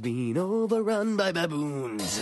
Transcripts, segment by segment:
been overrun by baboons.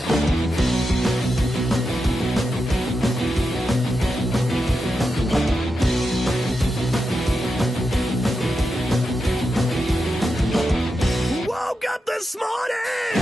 Woke up this morning,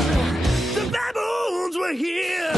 the baboons were here.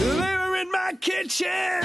They were in my kitchen,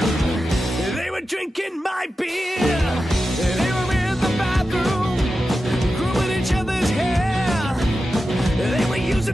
they were drinking my beer. They were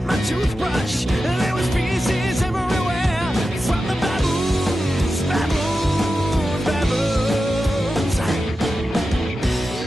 my toothbrush, there was feces everywhere. From the baboons, baboons, baboons.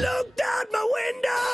Looked out my window,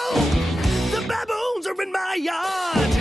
the baboons are in my yard.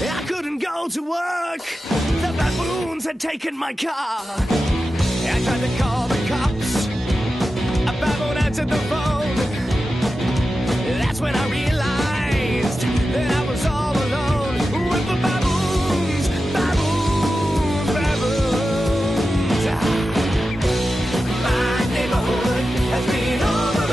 I couldn't go to work, the baboons had taken my car. I tried to call the cops, a baboon answered the phone.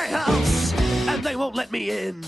My house, and they won't let me in.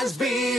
has been.